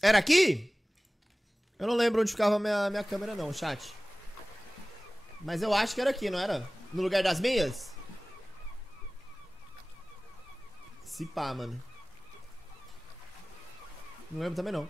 Era aqui? Eu não lembro onde ficava a minha, minha câmera não, chat. Mas eu acho que era aqui, não era? No lugar das meias? Se pá, mano. Não lembro também não.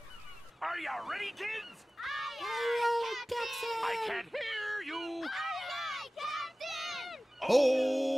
Are you ready, kids? Aye, aye, Captain! I can't hear you. Aye, aye, Captain! Oh!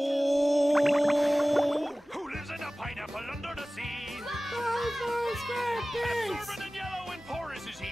SquarePants! Absorbent and yellow and porous is he.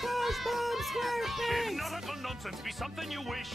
SpongeBob If SquarePants! nautical nonsense be something you wish,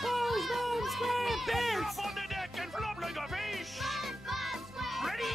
SpongeBob SquarePants! drop on the deck and flop like a fish. SpongeBob Ready?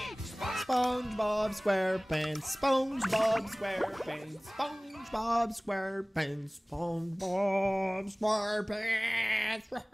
SpongeBob SquarePants, SpongeBob SquarePants, SpongeBob SquarePants, SpongeBob SquarePants.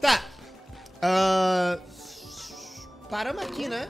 Tá. Ah, paramos aqui, né?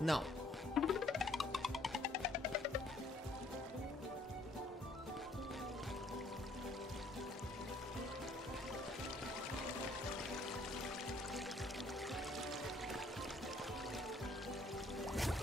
Não.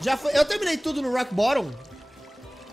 Já foi. Eu terminei tudo no Rock Bottom.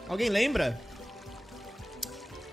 Alguém lembra?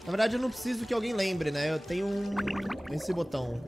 Na verdade, eu não preciso que alguém lembre, né? Eu tenho um... esse botão.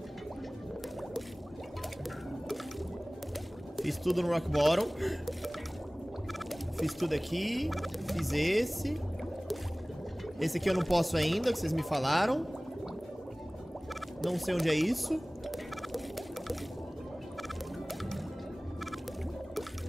Fiz tudo no Rock Bottom. Fiz tudo aqui. Fiz esse. Esse aqui eu não posso ainda, que vocês me falaram. Não sei onde é isso.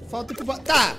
Falta que... Tá!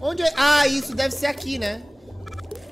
Onde é... Ah, isso deve ser aqui, né?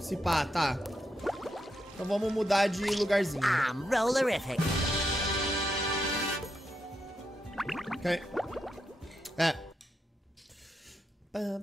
Se pá, tá. Então vamos mudar de lugarzinho. I'm rollerific. Ok. Wow,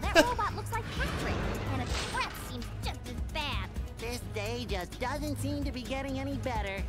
that robot looks like Patrick, and its breath seems just as bad. This day just doesn't seem to be getting any better.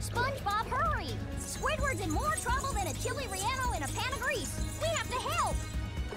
SpongeBob, hurry! Squidward's in more trouble than a chili relleno in a pan of grease. We have to help!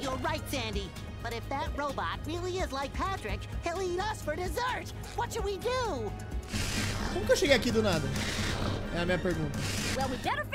You're right, Sandy. But if that robot really is like Patrick, he'll eat us for dessert. What should we do? Como que eu cheguei aqui do nada? É a minha pergunta. Well, we better figure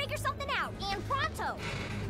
something out, and pronto!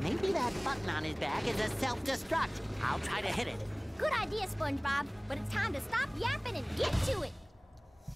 Maybe that button on his back is a self-destruct. I'll try to hit it. Good idea, SpongeBob, but it's time to stop yapping and get to it!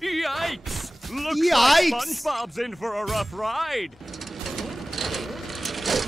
Yikes! Looks Yikes! like SpongeBob's in for a rough ride.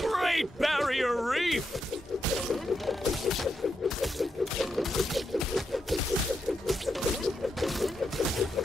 Great Barrier Reef!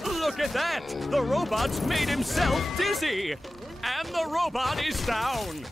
Look at that! The robot's made himself dizzy! And the robot is down!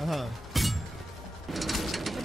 Uh-huh.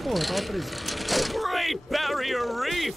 Porra, tava preso. Great Barrier Reef!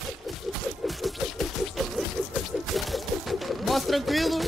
Mostra tranquilo.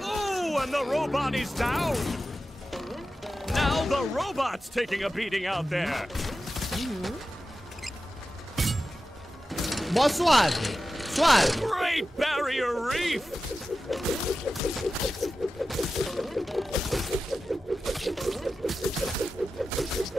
Oh, and the robot is down! Now the robot's taking a beating out there! Mó suave. Suave. Great Barrier Reef!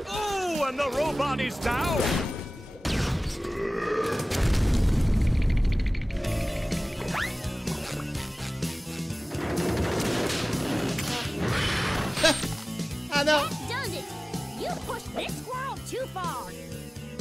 Oh, and the robot is down! Squirrel!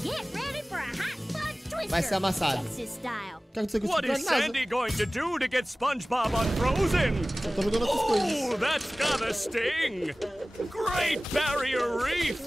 Get ready for a hot fudge twister! Vai ser amassado. Texas style! O que aconteceu com What isso? is Nada. Sandy going to do to get SpongeBob unfrozen? Eu tô jogando outras coisas. Oh, that's gotta sting! Great Barrier Reef!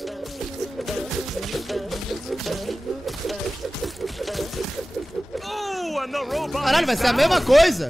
Oh, and the robot Caralho, vai ser a mesma coisa.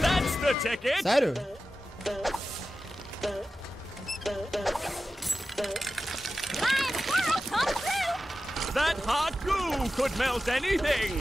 That's the ticket! Sério? That hot goo could melt anything!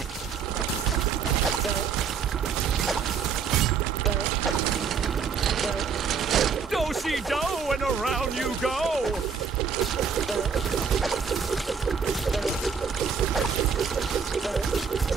Do-si-do and around you go!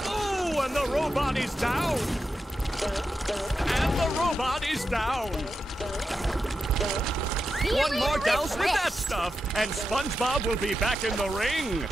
Oh, and the robot is down! And the robot is down! One more douse with that stuff, and SpongeBob will be back in the ring!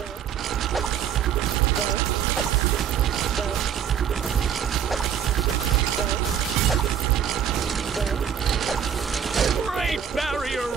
Great Barrier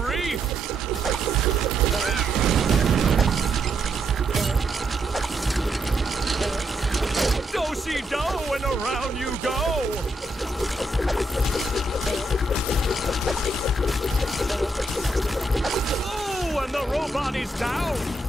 Do-si-do and around you go. Ooh, and the robot is down.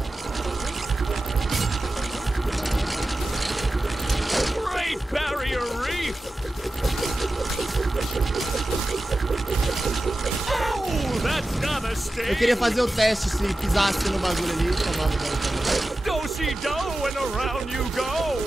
Great Barrier Reef. Oh, that's eu queria fazer o teste se pisasse no bagulho ali, tomava dano também. Do-si-do and around you go.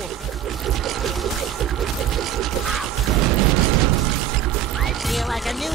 I feel like a new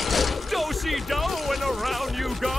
sponge. Do-si-do and around you go.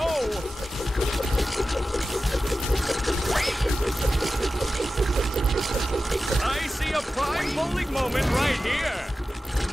I see a prime bowling moment right here.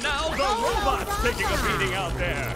Now the robot's taking a beating out there.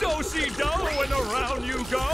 Do-si-do and around you go.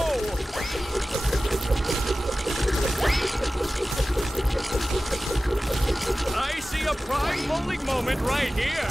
Moment right here.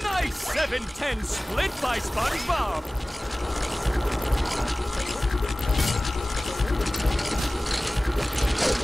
Nice 7-10 split by SpongeBob.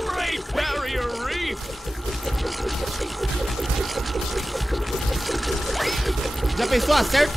Great Barrier Reef. Já pensou? Acerta?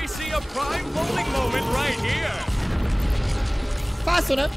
I see a prime bowling moment right here. Fácil, né?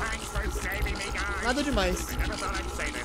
Thanks for saving me, guys. Nada demais.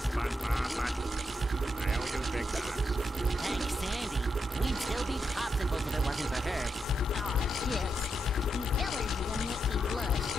Still be popsicles if it wasn't for her. Aw, yes. These fillers are gonna make me blush.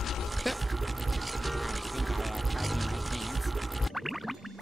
I think I have fuzz in my pants.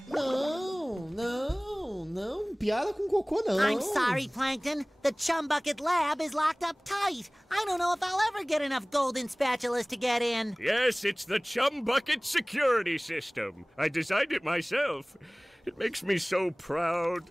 Não, não, não. Piada com cocô, não. I'm sorry, Plankton. The Chum Bucket lab is locked up tight. I don't know if I'll ever get enough golden spatulas to get in. Yes, it's the Chum Bucket security system. I designed it myself. It makes me so proud.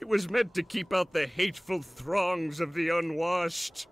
It was meant to keep out the hateful throngs of the unwashed.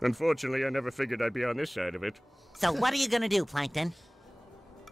Unfortunately, I never figured I'd be on this side of it. So what are you gonna do, Plankton?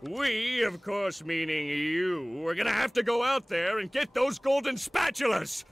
We, of course, meaning you, are gonna have to go out there and get those golden spatulas!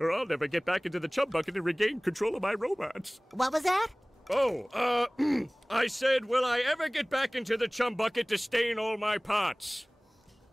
Or I'll never get back into the chum bucket and regain control of my robots. What was that? Oh, uh, I said, will I ever get back into the chum bucket to stain all my pots?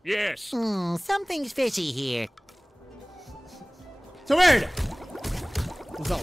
Yes. Hmm, something's fishy here. Seu merda! Cusão.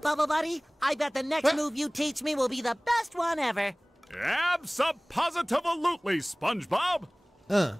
Bubble Buddy, I bet the next Huh? move you teach me will be the best one ever. Abso-positively, SpongeBob. Ah,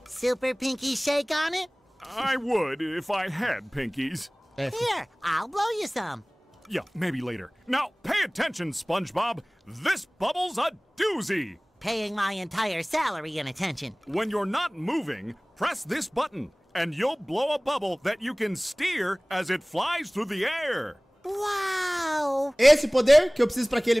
Super pinky shake on it? I would if I had pinkies. Here, I'll blow you some. Yeah, maybe later. Now, pay attention, SpongeBob. This bubble's a doozy. Paying my entire salary in attention. When you're not moving, press this button, and you'll blow a bubble that you can steer as it flies through the air. Wow! Esse poder que eu preciso pra aquele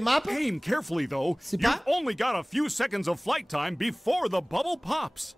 mapa? Aim carefully, though. Se You've only got a few seconds of flight time before the bubble pops.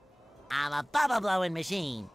I'm a bubble blowing machine.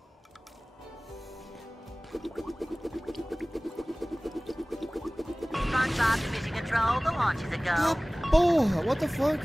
SpongeBob mission control, the launch is a go. Ah, porra, what the fuck?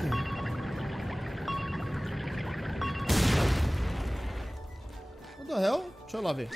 The hell? Deixa eu lá ver.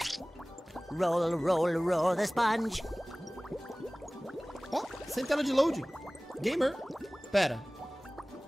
Roll, roll, roll the sponge. Ó, sem tela de loading. Gamer. Pera.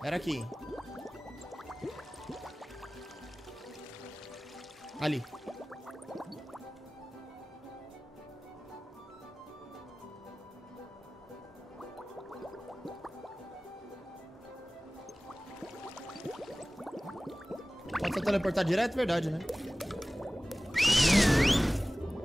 Era aqui. Ali. Pode só teleportar direto? Verdade, né?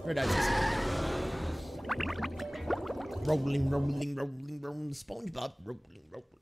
Verdade, esqueci. Rolling, rolling, rolling, rolling, SpongeBob, rolling, rolling.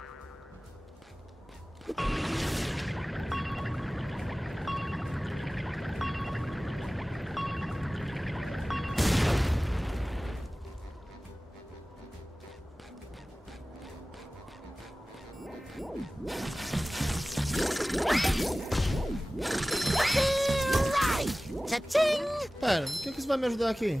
Que, que isso vai me ajudar aqui?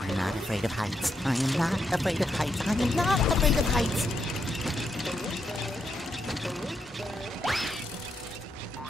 I'm not afraid of heights. I am not afraid of heights. I am not afraid of heights.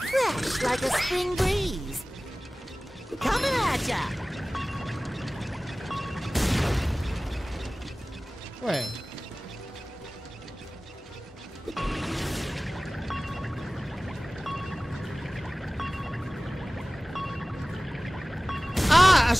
Fresh like a spring breeze. Coming at ya!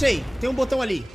Achei! Tem um botão ali.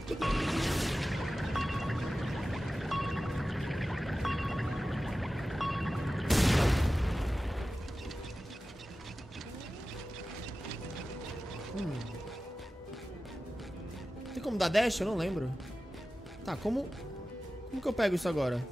Hum. Tem como dar dash? Eu não lembro. Tá, como... Como que eu pego isso agora?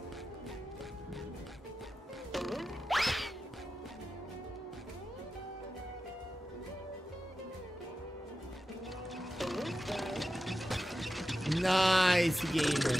Nice, gamer.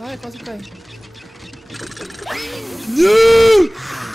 Ai, quase caí.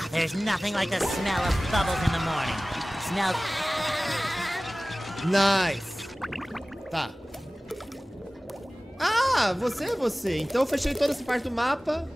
There's nothing like the smell of bubbles in the morning. Smell. Nice. Tá. Ah, você é você. Então eu fechei toda essa parte do mapa.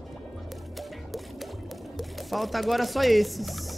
Falta agora só esses.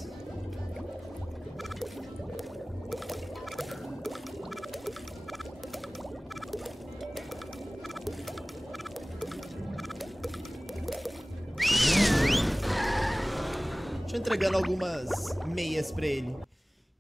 Entregando algumas meias pra ele.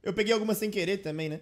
Eu peguei algumas sem querer também, né?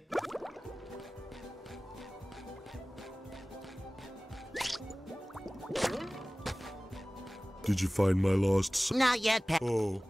Did you find my lost son? Not yet. Oh.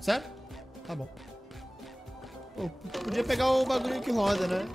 Sério? Tá bom. Pô, podia pegar o bagulho que roda, né?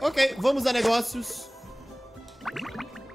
Ok, vamos a negócios.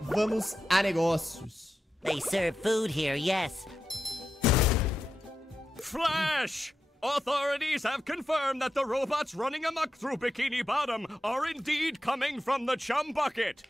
Vamos a negócios. They serve food here, yes. Flash! Authorities have confirmed that the robots running amok through Bikini Bottom are indeed coming from the chum bucket.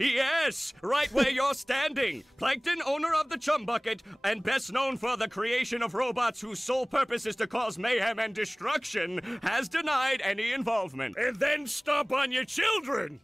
Yes, right where you're standing. Plankton, owner of the Chum Bucket, and best known for the creation of robots whose sole purpose is to cause mayhem and destruction, has denied any involvement. And then stomp on your children!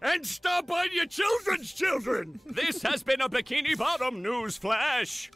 And stomp on your children's children! this has been a Bikini Bottom news flash.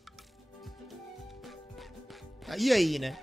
E aí, né?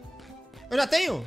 Eu já tenho? Um.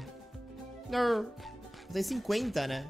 Não. Eu tenho 50, né?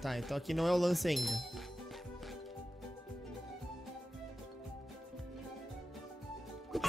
Tá, então aqui não é o lance ainda.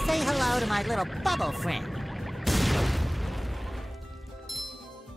Say hello to my little bubble friend.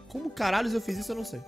Como caralhos eu fiz isso, eu não sei.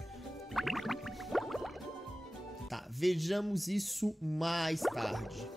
Tá, vejamos isso mais tarde.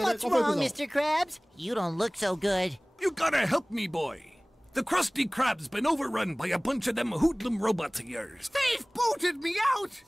What's wrong? Mr. Krabs? You don't look so good. You gotta help me, boy. The Krusty Krab's been overrun by a bunch of them hoodlum robots of yours. They've booted me out!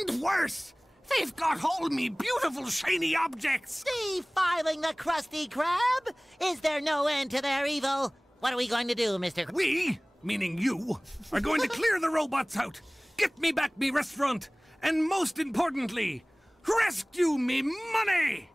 And worse, they've got all me beautiful shiny objects! Defiling the Krusty Krab? Is there no end to their evil? What are we going to do, Mr. We, meaning you, are going to clear the robots out, get me back me restaurant, and most importantly, rescue me money!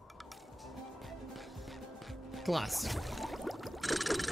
Clássico.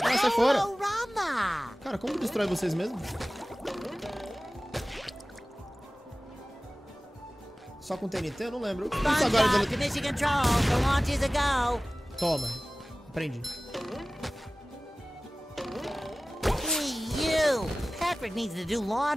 Ah, sai fora. Oh, Rama! Cara, como destrói vocês mesmo? Só com TNT? Eu não lembro. Isso agora dele... Toma. Aprendi.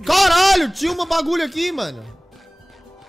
Caralho, tinha uma bagulho aqui, mano.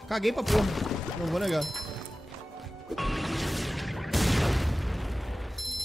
Caguei pra porra. Não vou negar.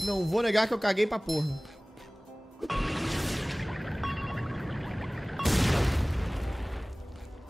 Não vou negar que eu caguei pra porra.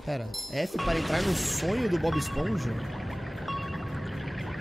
Pera, F para entrar no sonho do Bob Esponja?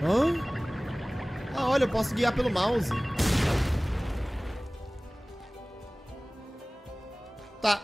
Hã? Ah, olha, eu posso guiar pelo mouse. Tá.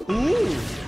Uh!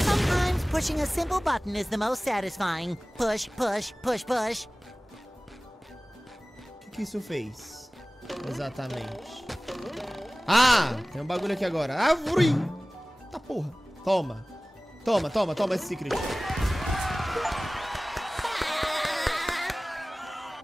Sometimes pushing a simple button is the most satisfying. Push, push, push, push. Que, que isso fez? Exatamente. Ah, tem um bagulho aqui agora. Árvore! Tá porra. Toma. Toma, toma, toma esse secret.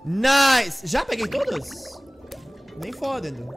Nice! Já peguei todas? Nem fodendo.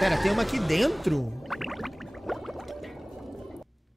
Pera, tem uma aqui dentro?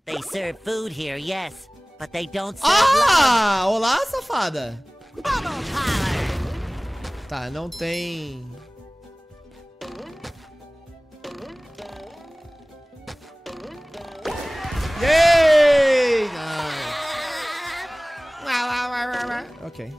They serve food here, yes, but they don't serve. Ah! Olá, safada! Tá, não tem... Yay! Nice. Ok.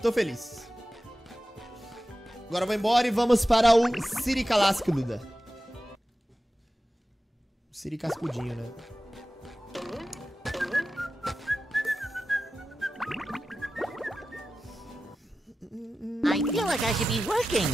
Tô feliz. Agora eu vou embora e vamos para o Siri Calascuda. Siri Cascudinho, né? I feel like I should be working.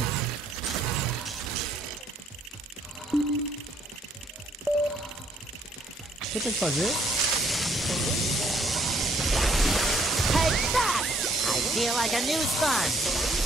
O que eu tenho que fazer? That! I feel like a new sponge.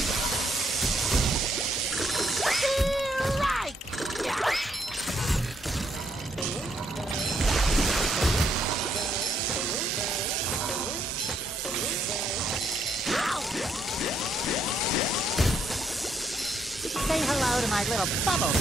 Say hello to my little bubble.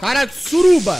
Cara, suruba!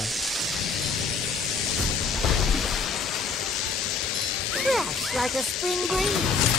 Fresh like a spring breeze.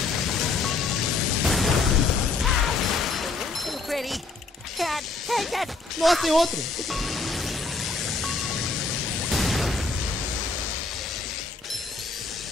Nossa, tem outro!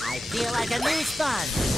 I feel like a new sponge.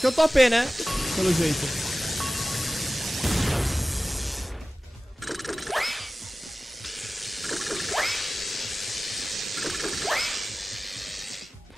Aqui eu topei, né? Pelo jeito.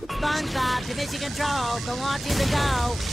SpongeBob to mission control. Go you to go.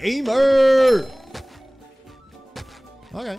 Gamer! Ok.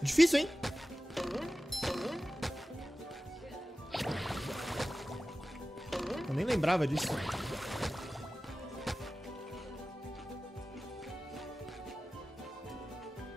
Difícil, hein? Eu nem lembrava disso.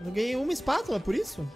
Eu ganhei uma espátula por isso?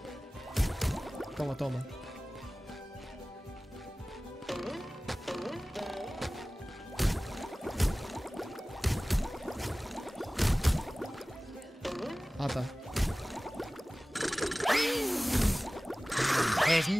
Toma, toma.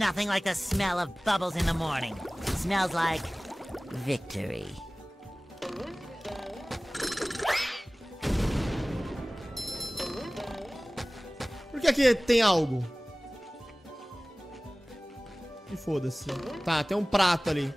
Nothing like the smell of bubbles in the morning. smells like victory. Por que aqui tem algo? E foda-se. Tá, tem um prato ali.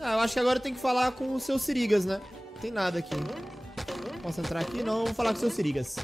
Ah, eu acho que agora tem que falar com os seus sirigas, né? Não tem nada aqui. Posso entrar aqui? Não, vou falar com os seus sirigas.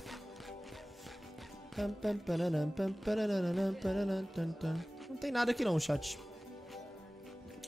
Não tem nada aqui não, chat.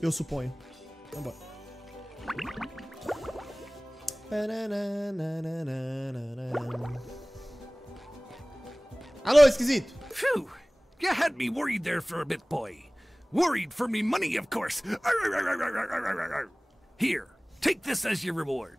Eu suponho. Vambora. Alô, esquisito. Phew! You had me worried there for a bit, boy. Worried for me money, of course. Here, take this as your reward.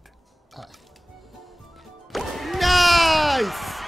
Nice!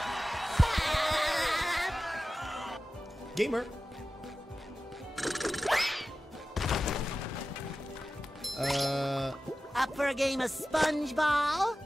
Gamer. Ah, Up for a game of SpongeBall?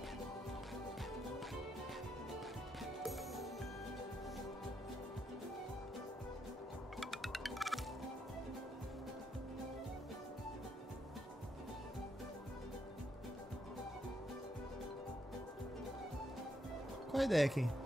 qual a ideia aqui?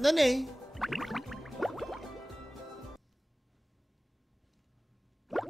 Nanei.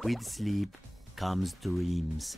With sleep comes dreams.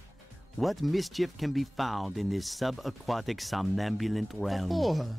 What mischief can be found in this subaquatic somnambulant realm? Porra.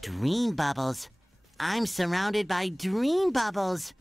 Dream bubbles. I'm surrounded by dream bubbles.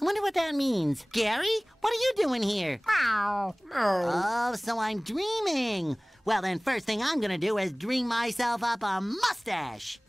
I wonder what that means. Gary, what are you doing here? Oh, so I'm dreaming. Well, then, first thing I'm gonna do is dream myself up a mustache.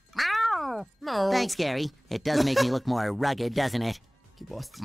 Thanks, Gary. It does make me look more rugged, doesn't it? Bosta.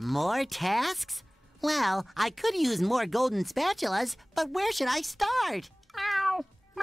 More tasks? Well, I could use more golden spatulas, but where should I start?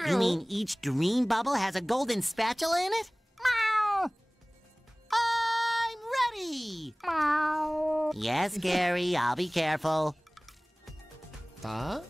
You mean each dream bubble has a golden spatula in it? I'm ready! Yes, Gary, I'll be careful. Tá.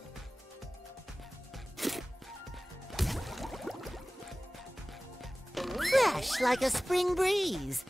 Fresh like a spring breeze.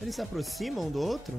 Eles se aproximam um do outro?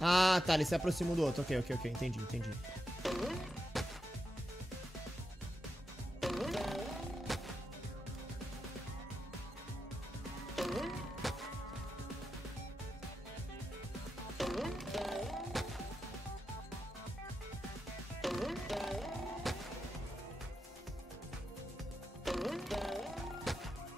Ah, tá, eles se aproximam um do outro. Ok, ok, ok. Entendi, entendi.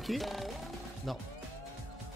Aqui? Não.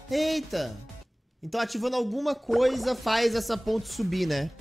Eita. Então ativando alguma coisa faz essa ponte subir, né?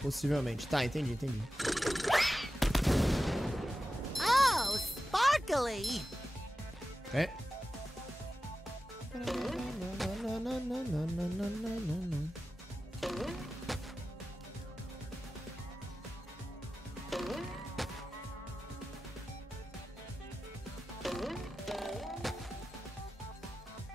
Possivelmente. Tá, entendi, entendi. Oh, sparkly! É.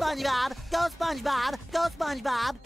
SpongeBob! Go SpongeBob! Go SpongeBob!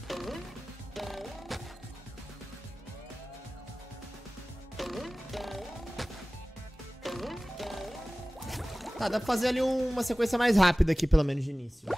Tá, dá pra fazer ali um- uma sequência mais rápida aqui, pelo menos de início.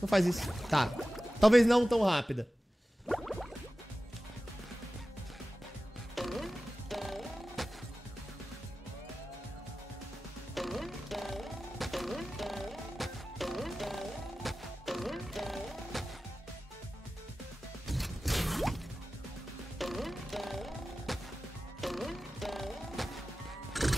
Não faz isso. Tá. Talvez não tão rápida.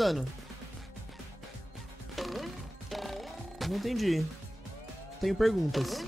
Deslizando? Não entendi. Tenho perguntas.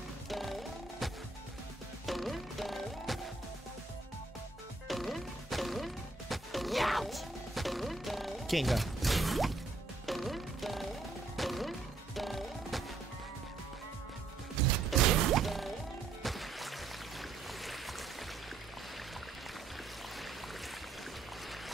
Kenga.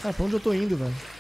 Cara, pra onde eu tô indo, velho?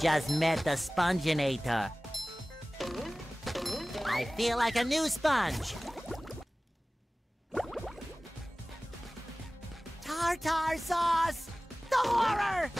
Just met the Sponginator. I feel like a new sponge. Tartar sauce! The horror!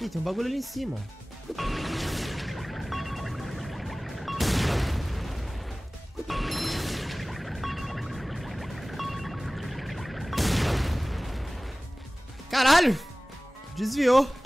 Ih, tem um bagulho ali em cima. Caralho! Desviou.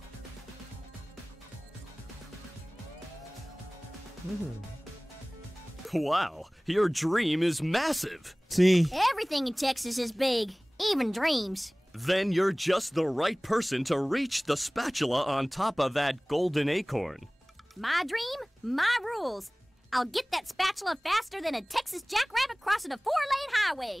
Wow, your dream is massive. See? Everything in Texas is big, even dreams. Then you're just the right person to reach the spatula on top of that golden acorn. My dream, my rules. I'll get that spatula faster than a Texas jackrabbit crossing a four-lane highway.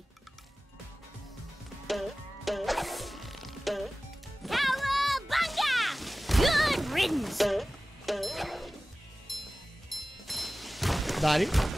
Cowabunga! Good riddance. Dali.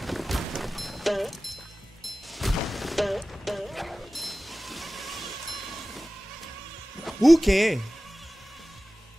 O quê?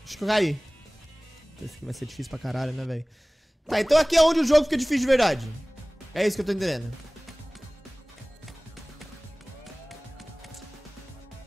Acho que eu caí. Esse aqui vai ser difícil pra caralho, né, velho? Tá, então aqui é onde o jogo fica difícil de verdade. É isso que eu tô entendendo.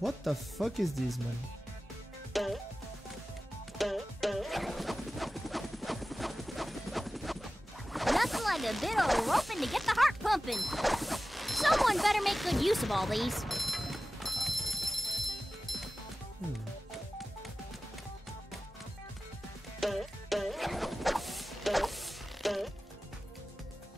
What the fuck is this, mano? Nothing like a bit of roping to get the pumping. Someone better make good use of all these.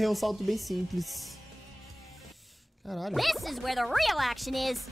Errei um salto bem simples. Caralho. This is where the real action is.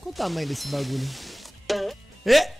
Qual o tamanho desse bagulho? E! Deixa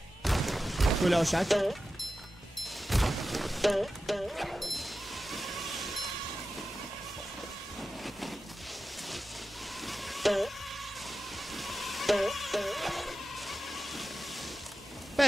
eu olhar o chat.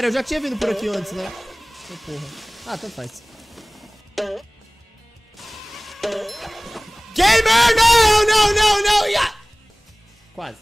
Pera, eu já tinha vindo por aqui antes, né? Oh, porra. Ah, tanto faz. Gamer! Não, não, não, não! Yeah! Quase.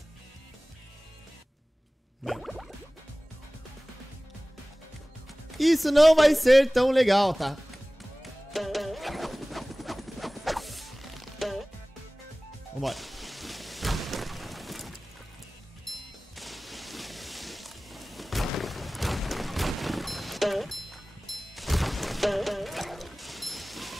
Isso não vai ser tão legal, tá?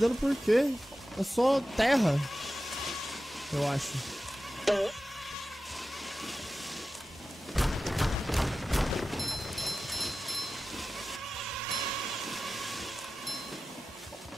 Dando por quê? É só terra. Eu acho.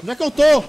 Onde é que eu tô?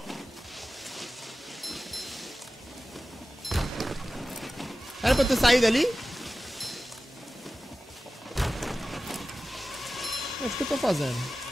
Era pra eu ter saído ali? O que eu tô fazendo?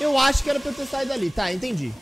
Eu acho que era pra eu ter saído ali. Tá, entendi.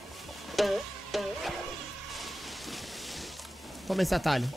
Toma esse atalho.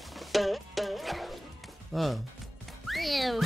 Ah. Ew.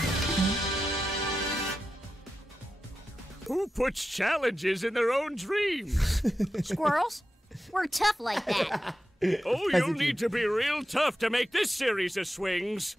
Who puts challenges in their own dreams? Squirrels? We're tough like that. oh, you'll need to be real tough to make this series of swings.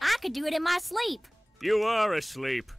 I could do it in my sleep. You are asleep.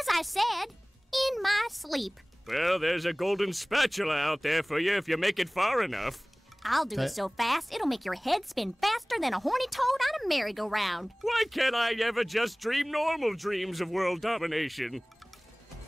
As I said, in my sleep. Well, there's a golden spatula out there for you if you make it far enough. I'll do it so fast it'll make your head spin faster than a horny toad on a merry-go-round. Why can't I ever just dream normal dreams of world domination?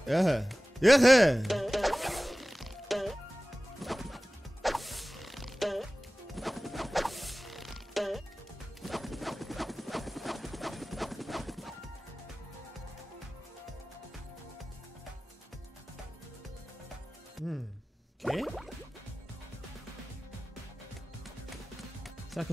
Uh-huh. Aham. Aham.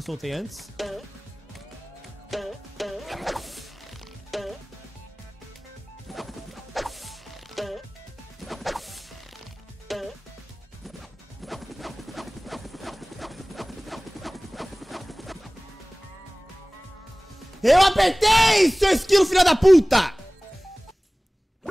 Soltei antes? Eu apertei, seu esquilo, filha da puta!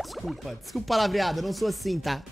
Desculpa, desculpa palavreada, eu não sou assim, tá?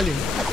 Minha,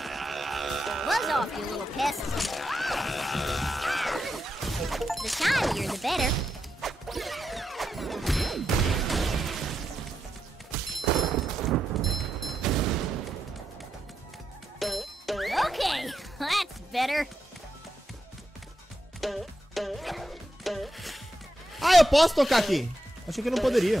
posso tocar aqui. Achei que eu não poderia.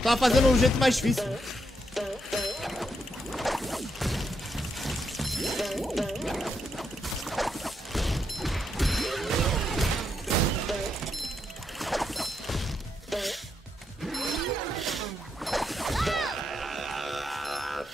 Tava fazendo um jeito mais difícil.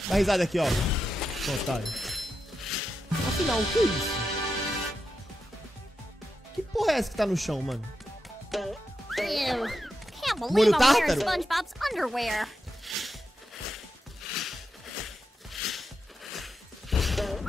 Dá risada aqui, ó. Otário. Afinal, o que é isso? Que porra é essa que tá no chão, mano? Ew. Can't believe I'm wearing? SpongeBob's underwear.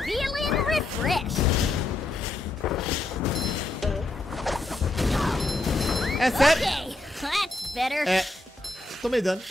Feeling refreshed. É sério? Okay, that's better. É. Tomei dano.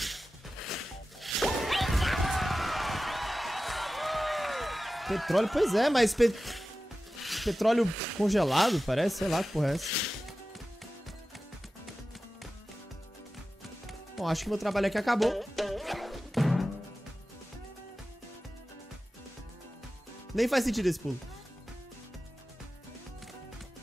Petróleo, pois é, mas pe- petróleo congelado, parece, sei lá que porra é essa. Bom, acho que meu trabalho aqui acabou. Nem faz sentido esse pulo.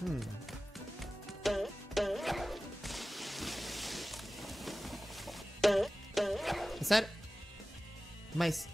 Hum. É sério? Mas.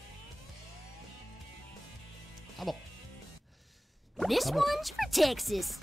Tá bom. This Tá bom. one's for Texas.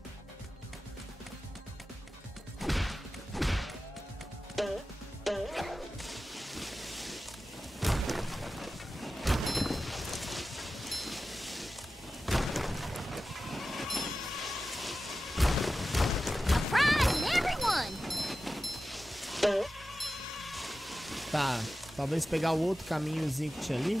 Talvez pegar o outro caminhozinho que tinha ali.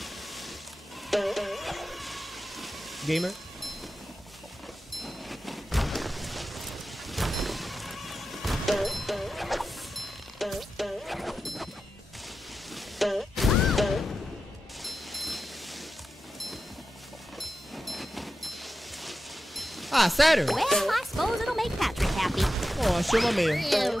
Sério? Well, I suppose it'll make Patrick happy. Bom, achei uma meia. Ew.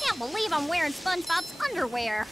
Can't believe I'm wearing SpongeBob's underwear.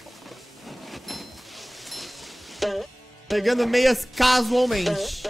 Pegando meias casualmente.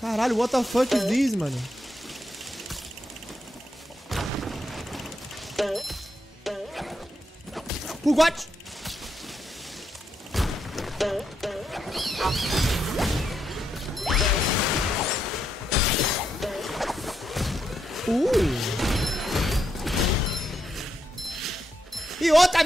Caralho, what the fuck is this, mano? Who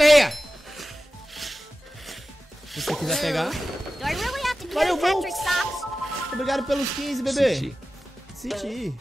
meia! Se você quiser pegar. Do I really have to Valeu, socks? Obrigado pelos 15, bebê. City. City.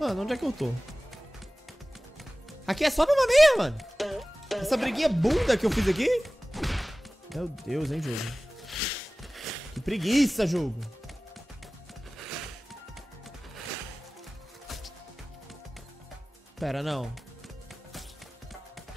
Mano, onde é que eu tô? Aqui é só pra uma meia, mano. Essa briguinha bunda que eu fiz aqui. Meu Deus, hein, jogo. Que preguiça, jogo. Pera, não.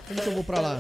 Como que eu vou pra lá?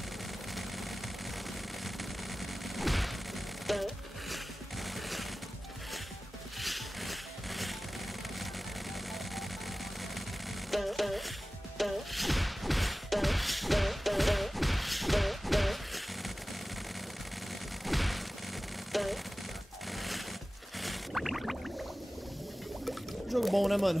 Bom, né, mano?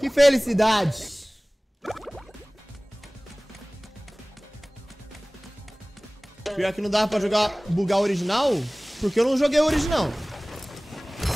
Que felicidade! Pior que não dava pra jogar bugar o original, porque eu não joguei o original.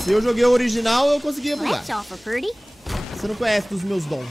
Se eu joguei o original, eu conseguia bugar. Você não conhece dos meus dons.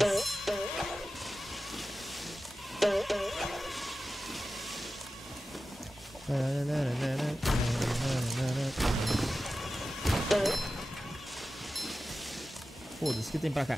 Tem pra cá?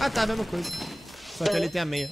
Ah tá, mesma coisa. Só que ali tem a meia.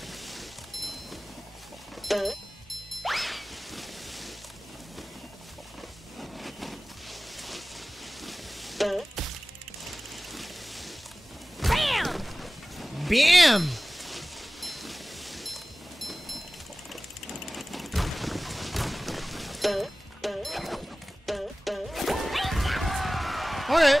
Ok.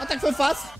Até que foi fácil.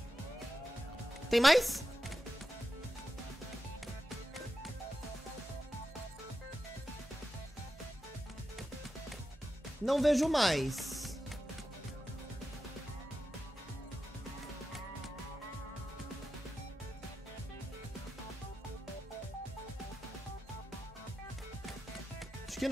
Tem mais? Não vejo mais.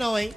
não, hein?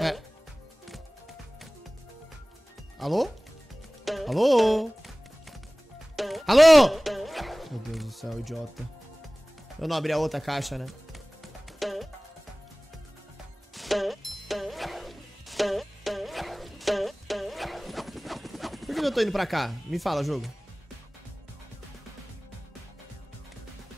É. Alô? Alô? Alô? Meu Deus do céu, idiota. Eu não abri a outra caixa, né? Por que eu tô indo pra cá? Me fala, jogo.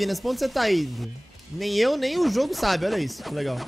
Guinness, pra onde você tá indo? Nem eu, nem o jogo sabe, olha isso, que legal.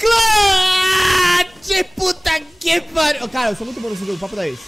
Clutch! Puta que pariu! Cara, eu sou muito bom nesse jogo, papo 10.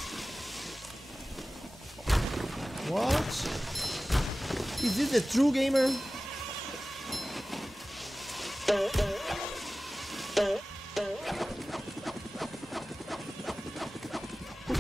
What? Is this the true gamer?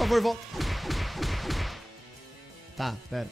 Favor, volta. Tá, pera.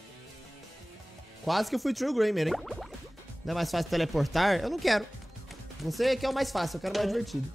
Quase que eu fui True Gamer, hein? Não é mais fácil teleportar? Eu não quero. Você que é o mais fácil, eu quero o mais divertido.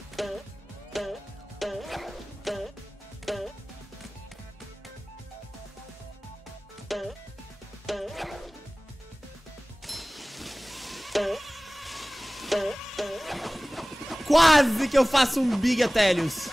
Quase que eu faço um Big Atelius.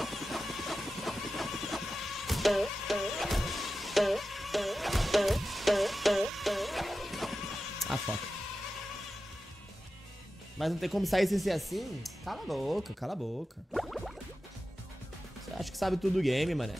Mas não tem como sair sem ser assim? Cala a boca, cala a boca. Você acha que sabe tudo do game, mané.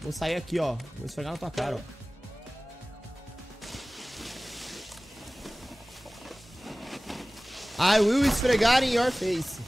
Vou sair aqui, ó. Vou esfregar na tua cara, ó. I will esfregar in your face.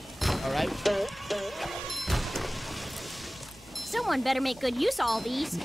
Alright? Someone better make good use of all these.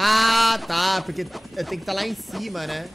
Ah, tá. Porque tem que estar lá em cima, né?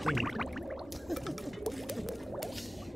Entendi.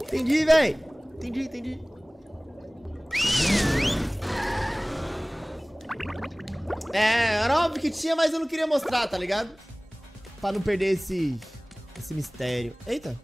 Entendi, véi. Entendi, entendi. É, era óbvio que tinha, mas eu não queria mostrar, tá ligado? Pra não perder esse, esse mistério. Eita.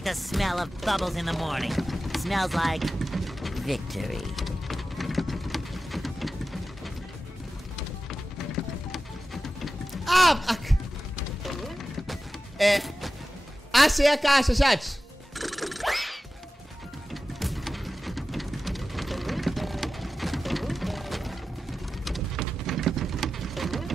Like the smell of bubbles in the morning. Smells like victory. Ah! É. Achei a caixa, chat.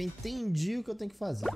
Eu entendi o que eu tenho que fazer.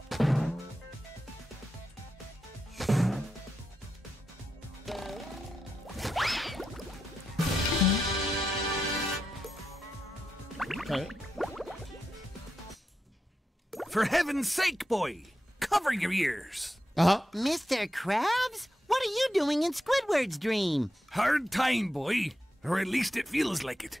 For heaven's sake, boy, cover your ears. Uh-huh. Mr. Krabs? What are you doing in Squidward's dream? Hard time, boy. Or at least it feels like it.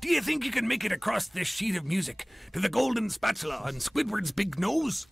Do you think you can make it across this sheet of music to the golden spatula on Squidward's big nose?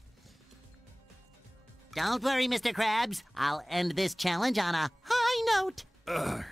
Don't worry, Mr. Krabs. I'll end this challenge on a high note. Ugh.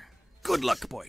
Good luck, boy.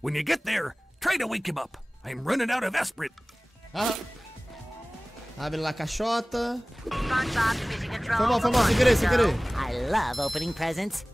When you get there, try to wake him up. I'm running out of aspirin. Ah. Abre lá a caixota. Foi mal, foi mal, sem querer, sem querer. I love opening presents.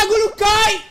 Bagulho cai!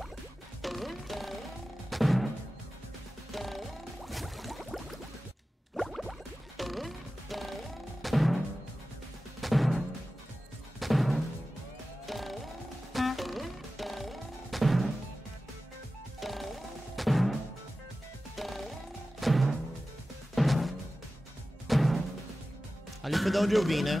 Ali foi de onde eu vim, né?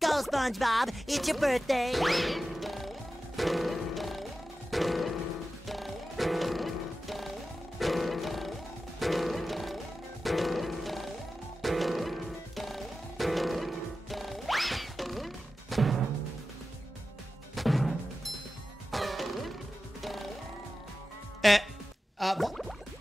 Go, SpongeBob. It's your birthday.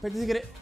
Apertei sem querer.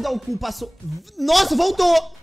Dar o cu. Passou. Nossa, voltou!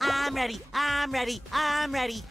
I'm ready. I'm ready. I'm ready.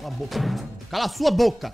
Cala a boca. Cala a sua boca.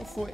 Qual foi?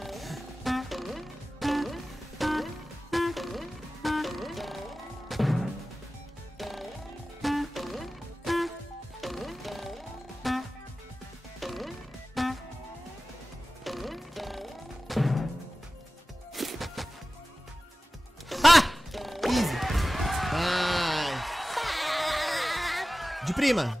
Prima.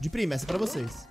De prima, essa é pra vocês.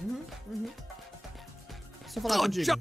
Uhum, uhum. Eu falar Oh, contigo.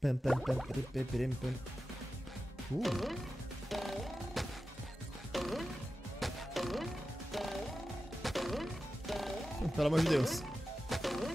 Pam, pam, pam, pere, pam. Uh. Pelo amor de Deus.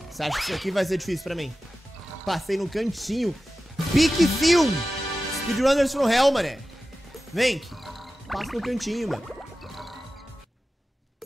Você acha que isso aqui vai ser difícil pra mim? Passei no cantinho. Pique Film! Speedrunners from Hell, mané. Vem. Passa no cantinho, mano.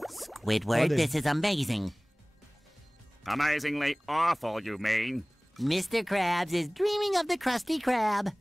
Squidward, this is amazing. Amazingly awful, you mean? Mr. Krabs is dreaming of the Krusty Krab.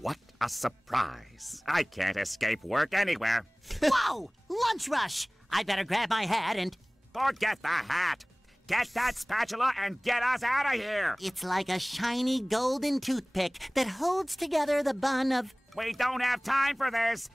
What a surprise. I can't escape work anywhere. Whoa! Lunch rush! I better grab my hat and. Forget the hat. Get that spatula and get us out of here! It's like a shiny golden toothpick that holds together the bun of. We don't have time for this!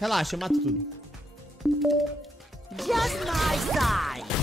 Relaxa, eu mato tudo. Just my size!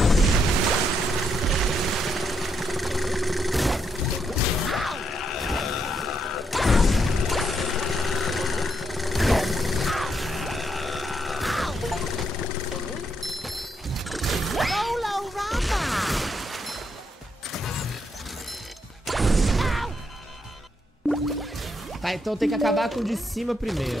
Tá, então tem que acabar com o de cima primeiro.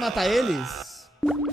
Matar eles?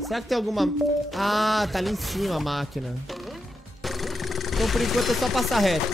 Será que tem alguma... Ah, tá ali em cima a máquina. Então por enquanto é só passar reto.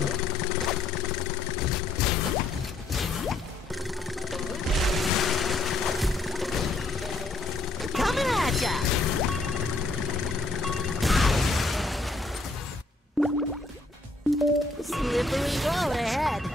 Slippery road ahead.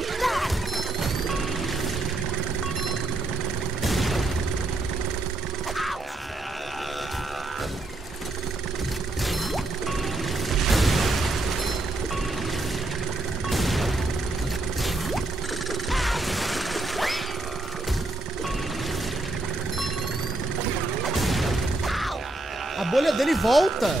Volta.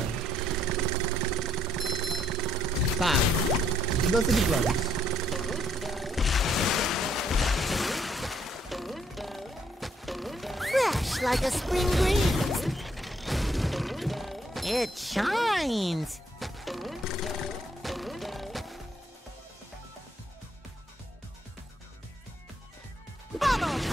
Tá. Mudança de planos.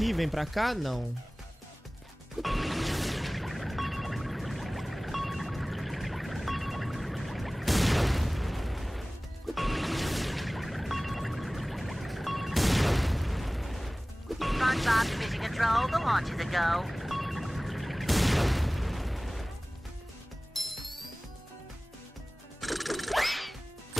Aqui, vem pra cá? Não.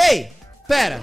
Ei, pera.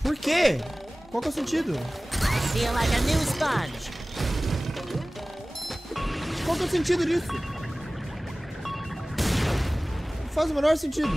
Por quê? Qual que é o sentido? Feel like a new sponge. Qual que é o sentido disso? Não faz o menor sentido.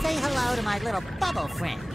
Say hello to my little bubble friend.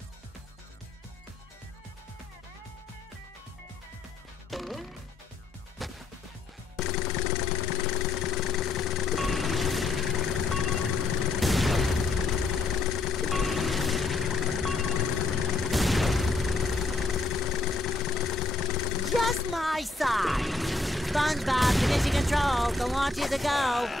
The launch is a go.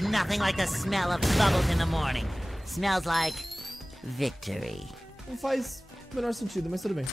There's nothing like the smell of bubbles in the morning. Smells like victory. Não faz o menor sentido, mas tudo bem.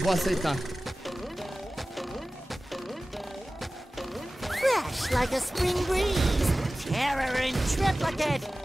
Vou aceitar. Fresh like a spring breeze. Terror in triplicate.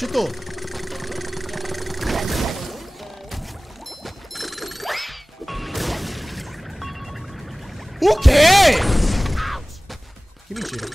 Cheatou. O quê? Que mentira.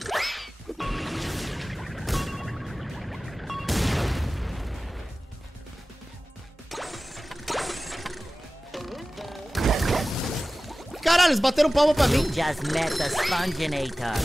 Caralho, eles bateram palma pra mim. Just met the Sponginator.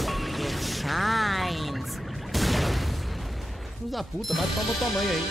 Filhos da puta, bate palma tua mãe aí.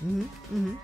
Uhum, uhum.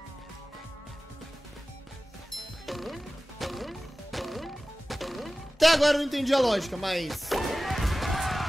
Até agora eu não entendi a lógica, mas...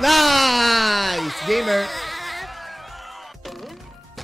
Nice! Gamer!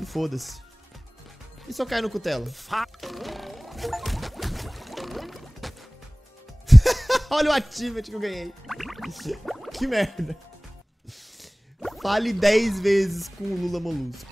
E foda-se. E se eu cair no cutelo? Olha o achievement que eu ganhei. que merda. Fale 10 vezes com o Lula Molusco.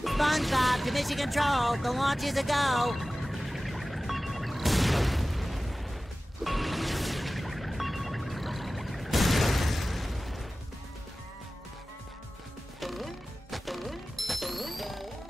SpongeBob to mission control. The launch is a go.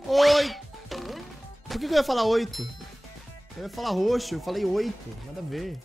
Oi! Por que, que eu ia falar 8? Eu ia falar roxo, eu falei 8. Nada a ver.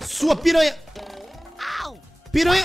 Sua piranha! Piranha!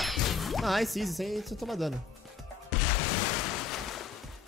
Nice, easy, sem, sem tomar dano.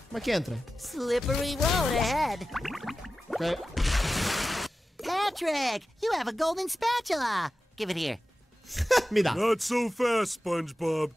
Como é que entra? Slippery road ahead. Ok. Patrick, you have a golden spatula. Give it here. Me dá. Not so fast, SpongeBob.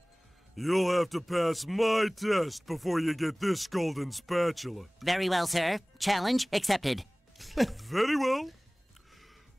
You'll have to pass my test before you get this golden spatula. Very well, sir. Challenge accepted. Very well.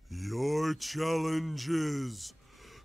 Your challenge is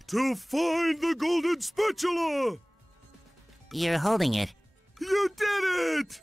to find the golden spatula. You're holding it. You did it!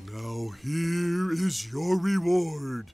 now here is your reward.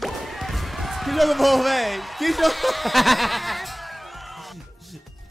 Que jogo bom, velho! Que jogo.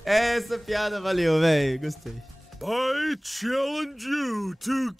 Essa piada valeu, velho. Gostei. I challenge you to.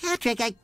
Patrick, I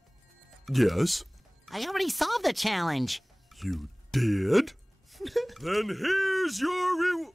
Yes, I already solved the challenge. you did? then here's your reward.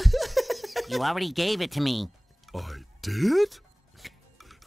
You already gave it to me. I did?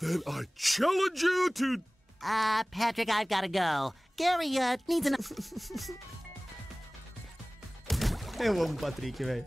Then I challenge you to. Uh, Patrick, I've got to go. Gary, uh, needs an. Eu amo o Patrick, velho.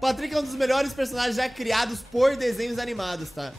Patrick é um dos melhores personagens já criados por desenhos animados, tá?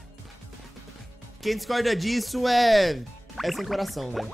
Quem discorda disso é. É sem coração, velho.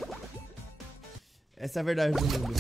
Essa é a verdade do mundo.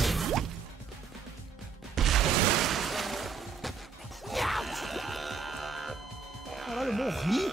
Caralho, eu morri?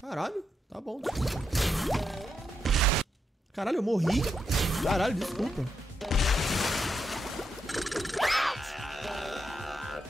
Caralho, tá bom. Caralho, eu morri? Caralho, desculpa.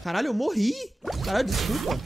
Caralho, eu morri. Caralho, desculpa.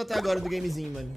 Até agora do gamezinho, mano.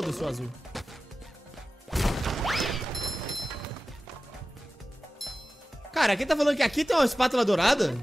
Foda-se o azul. Cara, quem tá falando que aqui tem uma espátula dourada?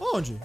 Onde?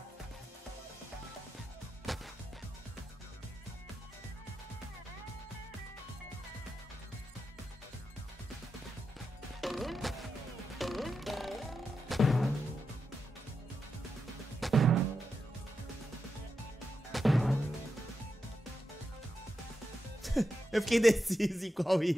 Fiquei indeciso em qual ia.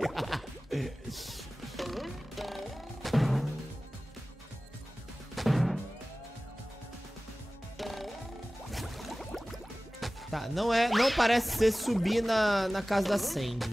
Tá, não é, não parece ser subir na, na casa da Sandy.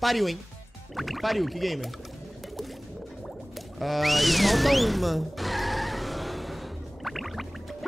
Pariu, hein? Pariu, que gamer. Ah, e falta uma.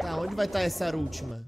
Tá, onde vai estar essa última?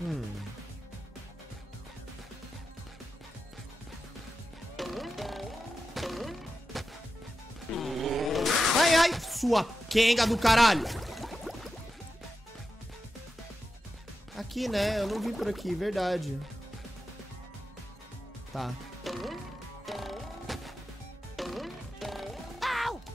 Hum. Ai, ai, sua quenga do caralho. Aqui, né? Eu não vim por aqui, verdade. Tá.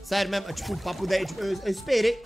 Sério mesmo, tipo, papo 10. Tipo, eu, eu esperei.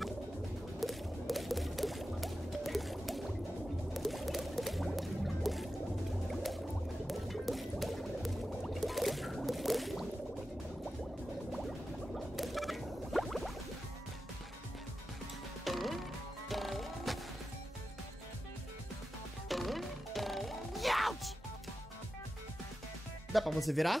Você virar?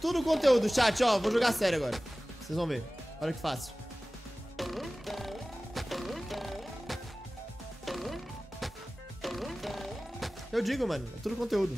Tudo conteúdo, chat, ó. Vou jogar sério agora. Vocês vão ver. Olha que fácil. Eu digo, mano. É tudo conteúdo.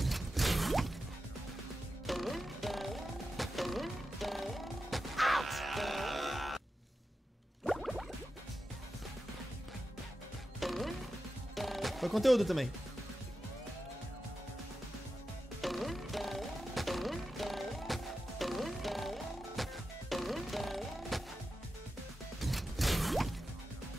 Foi conteúdo também.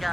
The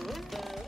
launch is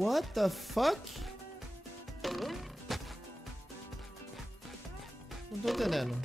What the fuck? Não tô entendendo.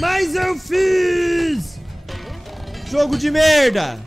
Mas eu fiz! Jogo de merda!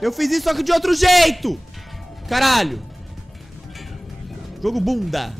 Eu fiz isso só que de outro jeito! Caralho! Jogo bunda!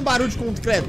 Barulho de concreto?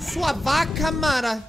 Sua vaca, Mara!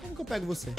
Como que eu pego você?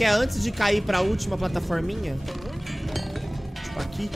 Que é antes de cair pra última plataforminha? Tipo aqui.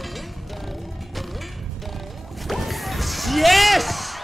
Yes!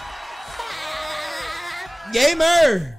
Gamer!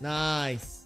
Nice.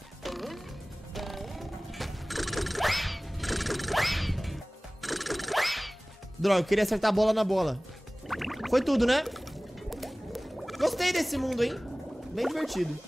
Droga, eu queria acertar a bola na bola. Foi tudo, né? Gostei desse mundo, hein? Bem divertido.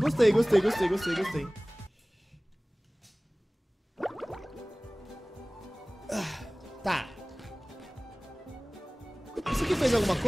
Gostei, gostei, gostei, gostei, gostei.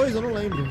Coisa? Eu não lembro.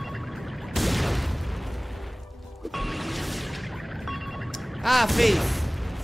Ah, fez.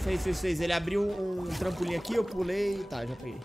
Fez, fez, fez. Ele abriu um trampolim aqui, eu pulei. Tá, já peguei.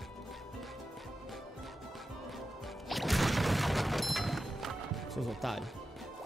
Seus otários.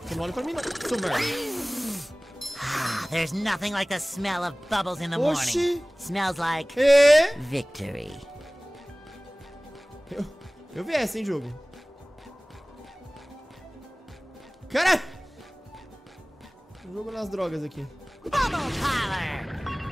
Você não olha pra mim, não. Seu merda. There's nothing like the smell of bubbles in the morning. Oxi. Smells like E... victory. Eu, eu vi essa, hein, jogo. Cara! Jogo nas drogas aqui.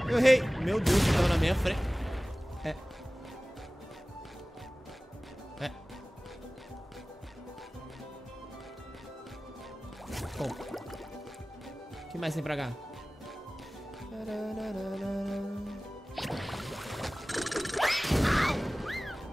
Eu errei. Meu Deus, tava na minha frente. É. É. Bom. O que mais tem pra cá?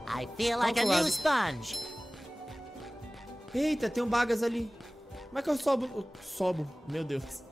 I feel like a é o new sponge. Eita, tem um bagas ali. Como é que eu sobo? eu sobo. Meu Deus.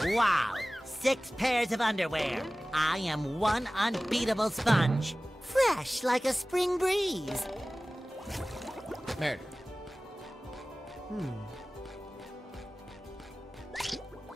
Wow! Six pairs of underwear. I am one unbeatable sponge. Fresh like a spring breeze. Merda. Hmm.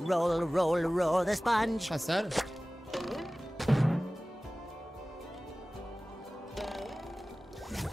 Roll, roll, roll the sponge. Tá sério?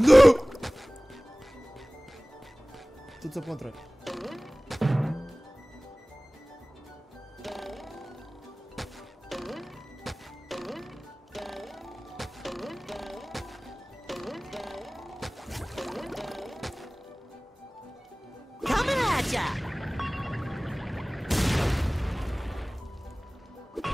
Não! Tudo sob controle.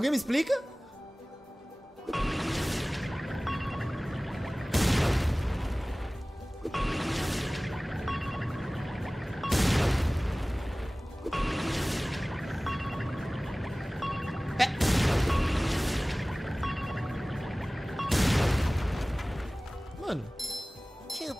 Alguém me explica?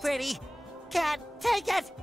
Pretty. Can't take it.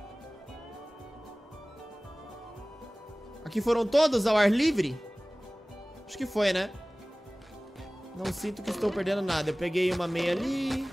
aqui foram todos ao ar livre? Que foi, né? Não sinto que estou perdendo nada. Eu peguei uma meia ali.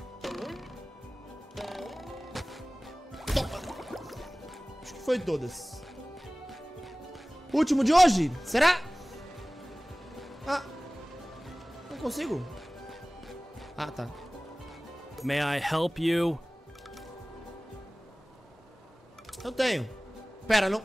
Toma. Acho que foi todas. Último de hoje? Será? Ah. Não consigo. Ah, tá. May I help you? Eu tenho. Pera, não.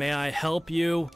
May I help you?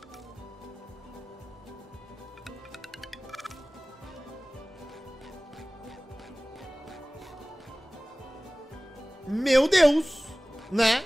Meu Deus! Né?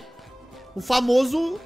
O famoso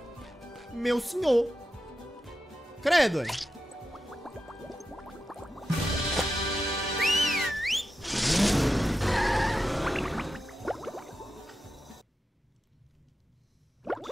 meu senhor. Credo, é.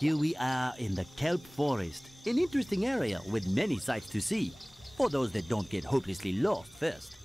Here we are in the kelp forest, an interesting area with many sights to see, for those that don't get hopelessly lost first.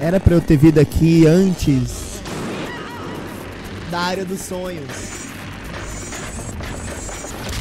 Era pra eu ter vindo aqui antes da área dos sonhos.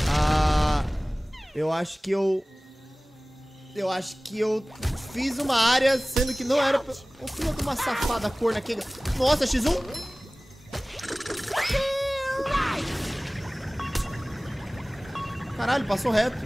Ah, eu acho que eu eu acho que eu fiz uma área sendo que não era. Ô filho de uma safada cor aqui. Nossa, X1? Caralho, passou reto.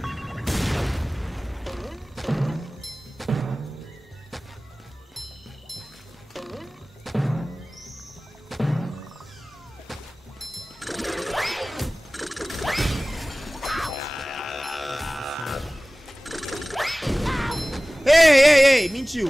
Mentiu.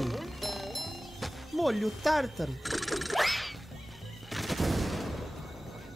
Molho tártaro.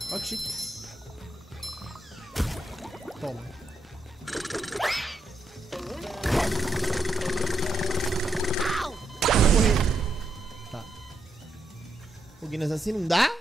Que chique. Toma. Tá. O Guinness assim não dá?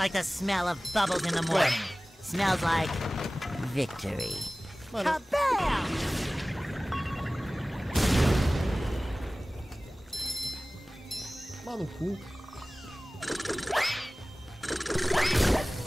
Like the smell of bubbles in the morning. Smells like victory. Kabam! cu.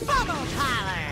Bubble power.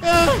Ah!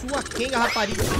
Sua quenga, rapariga.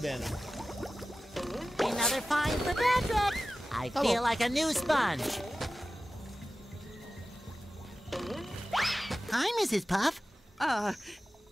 Nem fudendo. Another find for Patrick. I Tá feel like a new sponge. Hi, Mrs. Puff. Uh,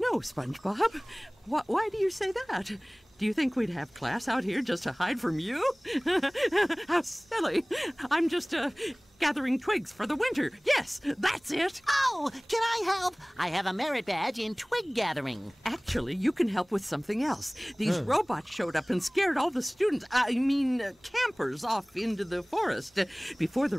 no, SpongeBob. Why, why do you say that? Do you think we'd have class out here just to hide from you? How silly. I'm just, uh, gathering twigs for the winter. Yes, that's it. Oh, can I help? I have a merit badge in twig gathering. Actually, you can help with something else. These robots showed up and scared all the students, I mean, uh, campers, off into the forest. Uh, before the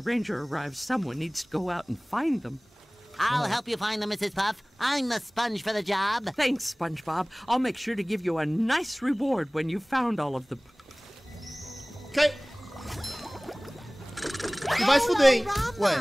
ranger arrives, someone needs to go out and find them. I'll help you find them, Mrs. Puff. I'm the sponge for the job. Thanks, SpongeBob. I'll make sure to give you a nice reward when you've found all of them. Ok. E vai se fuder, hein? Ué,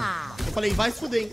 eu falei, vai se fuder, hein?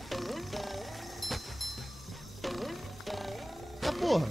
Porra.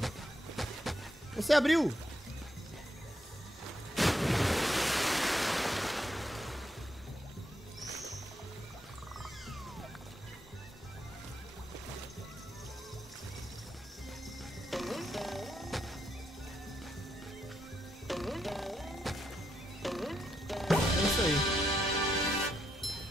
Você abriu.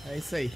É isso aí.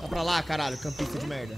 Vai pra lá, caralho, campista de merda.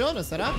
Funciona, será?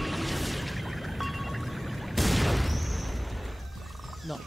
Não.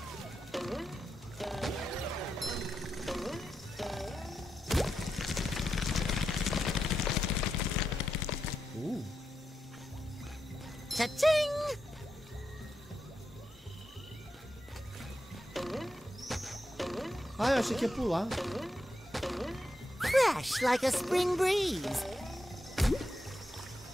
Uh. Ah, eu achei que ia pular. Fresh like a spring breeze.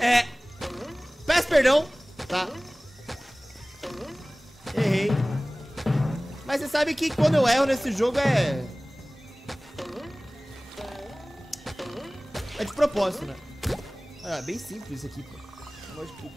É. Peço perdão, tá? Errei. Mas você sabe que quando eu erro nesse jogo é. É de propósito, né? É bem simples isso aqui, pô. Tudo.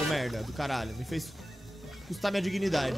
Ô merda do caralho, me fez custar minha dignidade.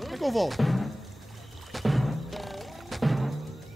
Como é que eu volto?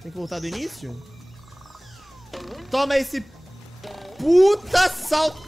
Tem que voltar do início? Toma esse puta salto.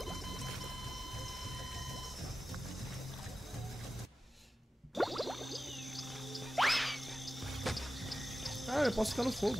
Posso ficar no fogo.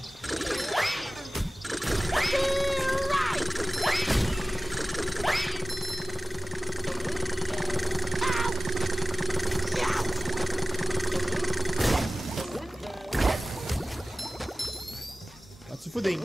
Pode se fuder, hein?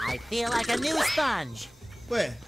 I feel like a new sponge. Ué.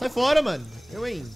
Sai fora, mano. Eu, hein.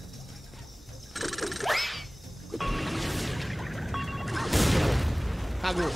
Cagou.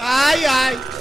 Ai, ai.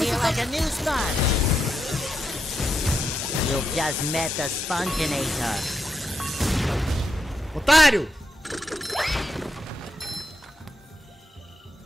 Feel tá... like a new sponge. You've just met the. Otário!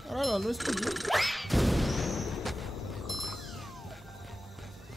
Caralho, não explodiu.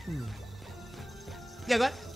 Hum. E agora?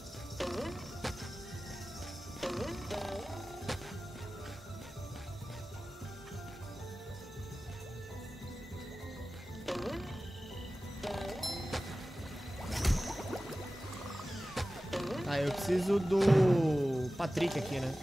Preciso do Patrick aqui, né?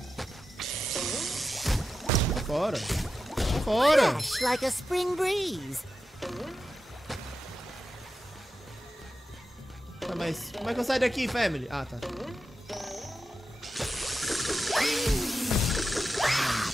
Sai Fora. Sai Fora. Like a spring breeze. Tá, mas como é que eu saio daqui, family? Ah, tá.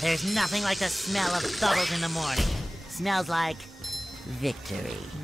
There's nothing like the smell of bubbles in the morning. Smells like victory.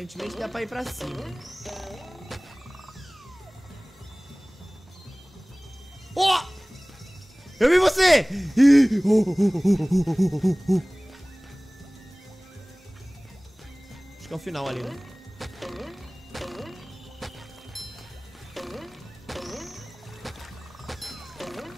Aparentemente dá pra ir pra cima. Ó! Eu vi você! Oh, oh, oh, oh, oh, oh, oh. Acho que é o final ali, né?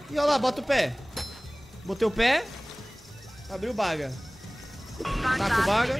E olha lá, bota o pé. Botei o pé. Abriu baga. Taca o baga.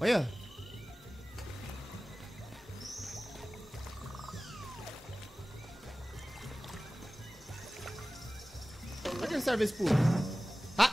Olha. Pra que serve esse pulo? Ah!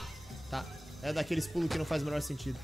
Tá. É daqueles pulos que não faz o menor sentido.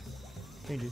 Entendi.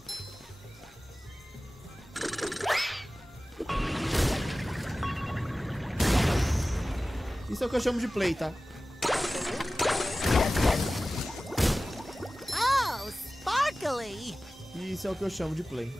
Isso é o que eu chamo de play, tá? Isso é o que eu chamo de play.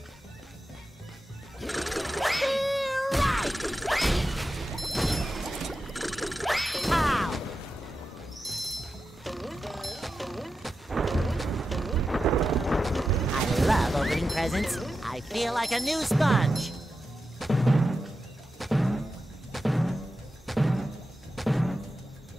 I love opening presents. I feel like a new sponge.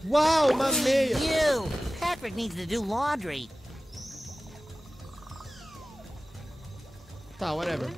Uau, uma meia! You! Patrick needs to do laundry. Tá, whatever.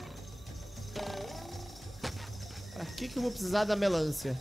Pra que que eu vou precisar da melancia?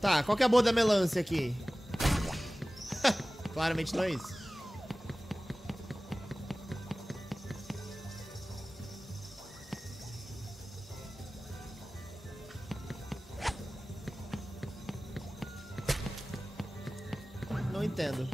Tá, qual que é a boa da melancia aqui? Claramente não é isso. Entendo.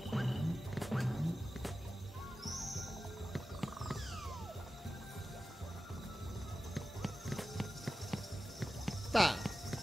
Tá.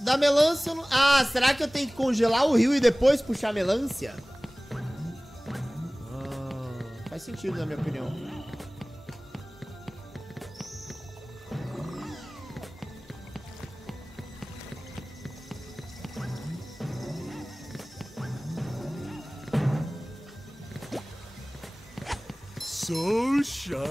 Da melancia não... Ah, será que eu tenho que congelar o rio e depois puxar a melancia? Ah, faz sentido na minha opinião.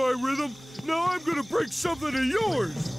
My rhythm. Now I'm gonna break something of yours.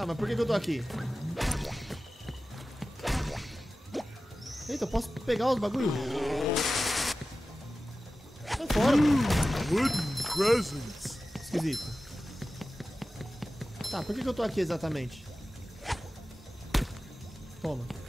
Tá, mas por que, que eu tô aqui? Eita, eu posso pegar os bagulho? Sai fora. Wooden presents. Esquisito. Tá, por que, que eu tô aqui exatamente? Toma.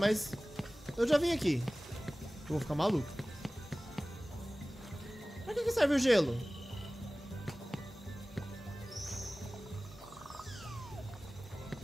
Mas eu já vim aqui. Eu vou ficar maluco. Pra que, que serve o gelo?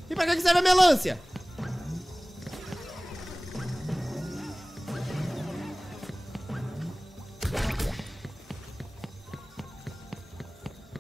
E pra que, que serve a melancia?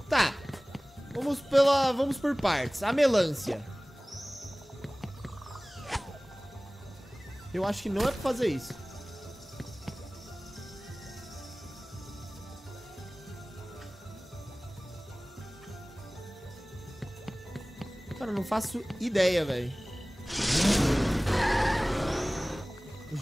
Tá. Vamos pela. Vamos por partes. A melancia. Eu acho que não é pra fazer isso. Cara, eu não faço ideia, velho.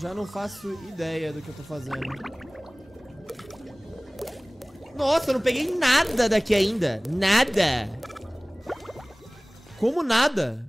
Já não faço ideia do que eu tô fazendo. Nossa, eu não peguei nada daqui ainda. Nada. Como nada?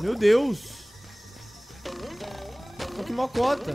Meu Deus. Mocota.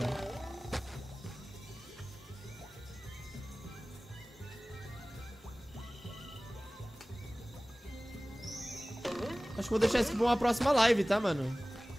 Acho que vou deixar isso pra uma próxima live, tá, mano?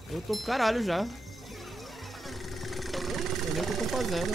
Eu tô pro caralho já. Não sei nem o que eu tô fazendo.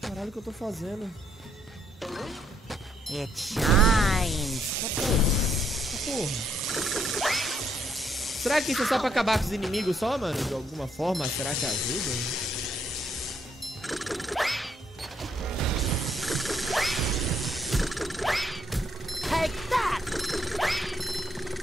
Caralho, o que eu tô fazendo? It shines. Porra. Será que isso é só pra acabar com os inimigos só, mano? De alguma forma? Será que ajuda? Take that!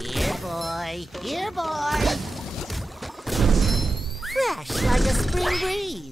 Here, boy. Here, boy. Fresh like a spring breeze.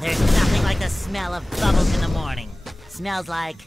There's nothing like the smell of bubbles in the morning. Smells like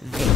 victory.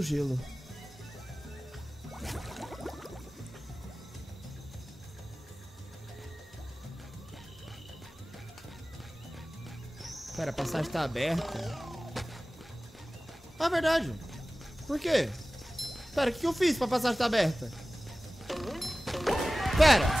O gelo? Pera, a passagem tá aberta. Ah, verdade. Por quê? Pera, o que, eu fiz pra passagem tá aberta? Pera!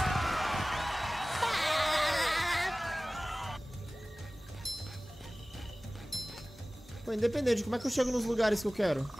Pô, independente, como é que eu chego nos lugares que eu quero?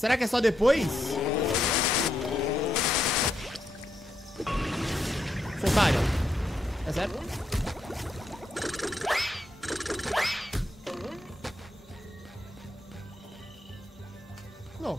Será que é só depois? Seu otário. É sério? Não.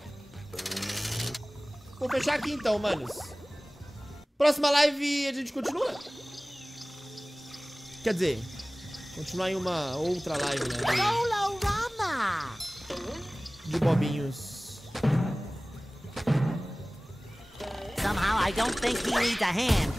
Vou fechar aqui então, manos. Próxima live a gente continua. Quer dizer, continuar em uma outra live, né? De bobinhos. I don't think he needs a hand.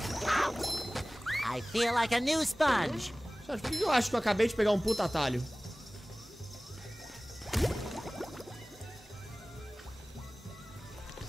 I feel like a new sponge. Por que eu acho que eu acabei de pegar um puta atalho?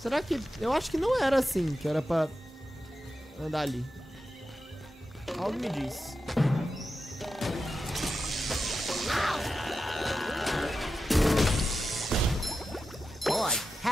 Será que... Eu acho que não era assim, que era pra andar ali. Algo me diz.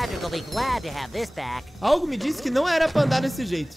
Patrick will be glad to have this back. Algo me disse que não era pra andar desse jeito.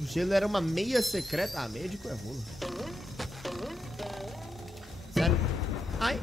O gelo era uma meia secreta. Ah, meia de coerrolo. Sério? Ai.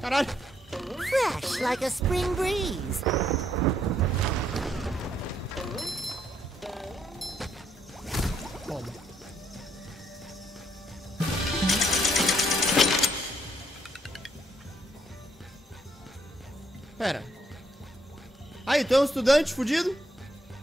Caralho. Fresh like a spring breeze. É um estudante fudido?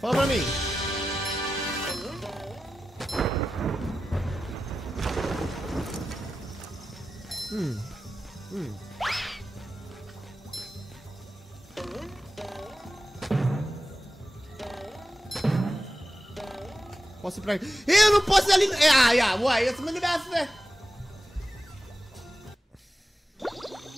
Fala pra mim. Hum. Hum. Posso ir pra Eu não posso ir ali. Ah, ja, uai, jetzt meine Waffe.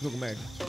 Jogo merda.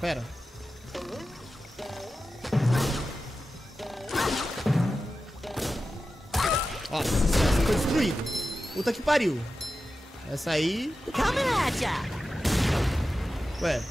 Pera. Nossa, essa foi destruída. Puta que pariu. Essa aí. Ué.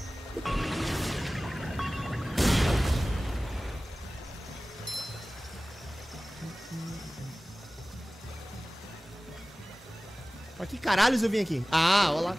Pra que caralhos eu vim aqui? Ah, olha lá.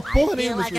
Pra porra nenhuma, like.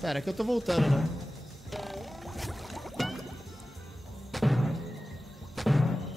Pera, que eu tô voltando, né?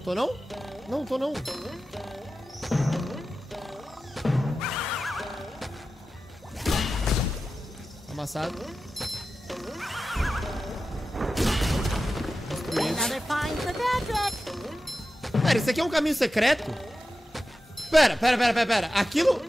Tô não? Não, tô não. Amassado. Destruído. Pera, isso aqui é um caminho secreto? Pera, pera, pera, pera, pera. Aquilo...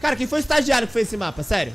Cara, quem foi o estagiário que fez esse mapa? Sério?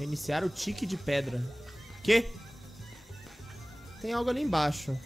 Reiniciar o tique de pedra. Que? Tem algo ali embaixo.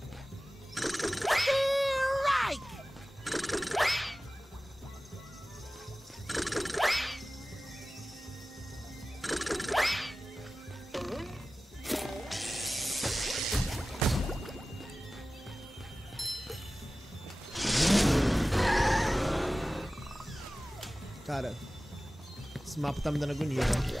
Mapa tá me dando agonia, né?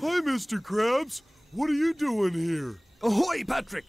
Hi, Mr. Krabs. What are you doing here? Ahoy, Patrick!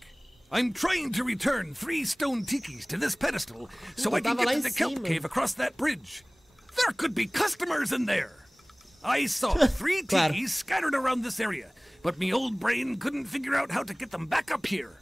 I'm trying to return three stone tikis to this pedestal so I can get em to the kelp cave across that bridge. There could be customers in there. I saw three Claro. tikis scattered around this area, but me old brain couldn't figure out how to get them back up here.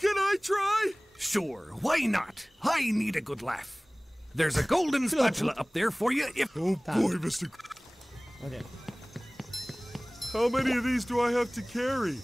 Can I try? Sure, why not? I need a good laugh. There's a golden spatula up there for you if. Oh boy, Mr. Ok. How many of these do I have to carry?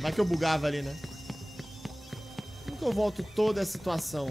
Vai que eu bugava ali, né? Que eu volto toda a situação?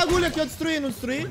Bagulho aqui, eu destruí, não destruí?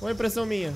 Ou é impressão minha?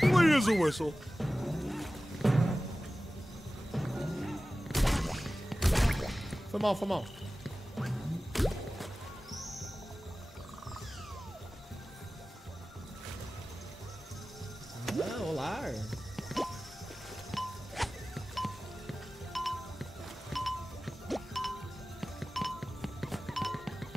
Please a whistle. Foi mal, foi mal.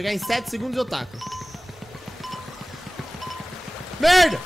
Chegar em 7 segundos eu taco. Merda!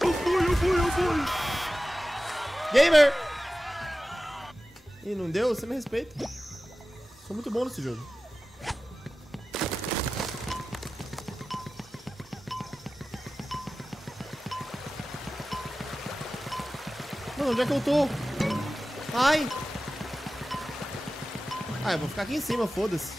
Oh boy, oh boy, oh boy. Gamer! Ih, não deu? Você me respeita. Sou muito bom nesse jogo. Mano, onde é que eu tô? Ai! Ah, eu vou ficar aqui em cima, foda-se.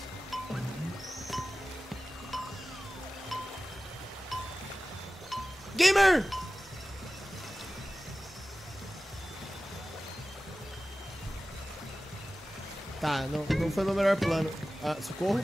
Gamer! Tá, não, não foi meu melhor plano. Ah, socorro.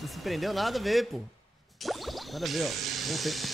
Não se prendeu nada a ver, pô. Nada ver, ó.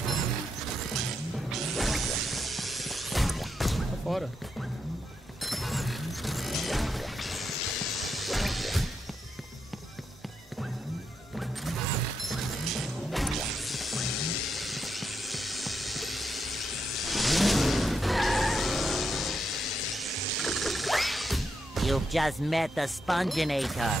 Just met the Sponginator.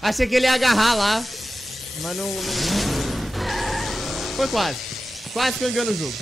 Achei que ele ia agarrar lá. Mas não, não... Foi quase. Quase que eu engano o jogo.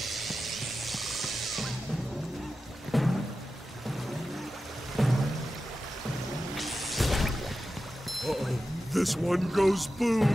Uh-oh, this one goes boom.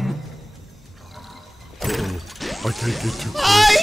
Uh-oh, I can't get too close. Ai!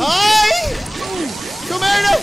Ai! Que merda!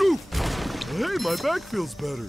Oof. Hey, my back feels better.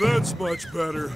That's much better.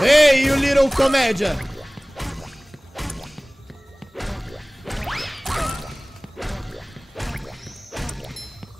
Hey, you little comédia!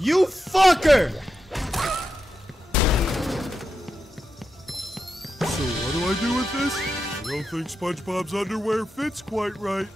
You fucker! So what do I do with this? I don't think SpongeBob's underwear fits quite right.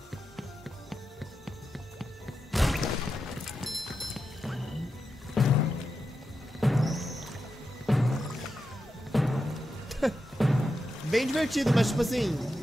Divertido, mas tipo assim.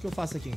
Que eu faço aqui?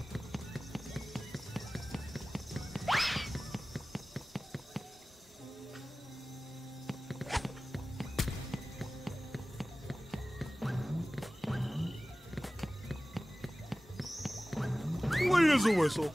Clean as a whistle.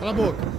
Cala a boca.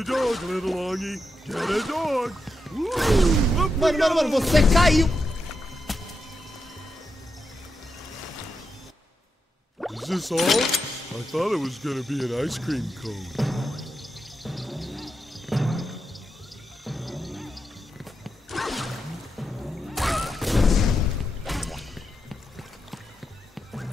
A dog, little Longy. Get a dog. We Mano, mano, mano, você caiu. Is this all? I thought it was gonna be an ice cream cone.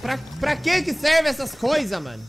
Pra? Pra, quê que serve essas coisas, mano?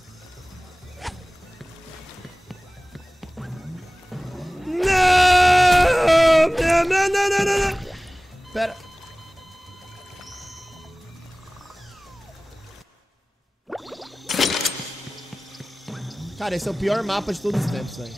Não! Não, não, não, não, não, não. Pera. Cara, esse é o pior mapa de todos os tempos, velho.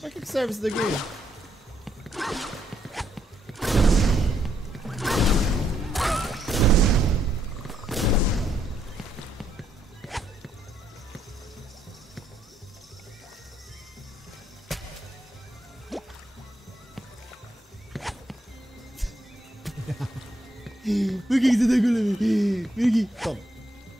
Pra que que serve isso daqui?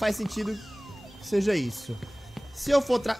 Faz sentido que seja isso. Se eu for tra...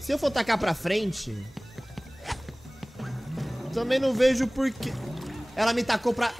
Se eu for tacar pra frente... Também não vejo por que... Ela me tacou pra...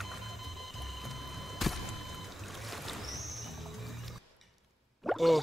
Oh,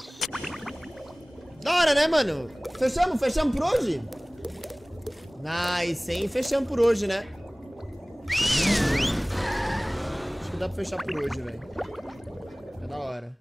Da hora, né, mano? Fechamos? Fechamos por hoje? Nice, hein? Fechamos por hoje, né? Dá pra fechar por hoje, velho. É da hora.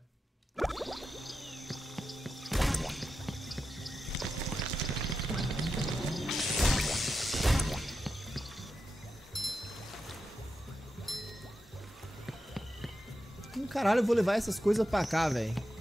Caralho, eu vou levar essas coisas pra cá, velho.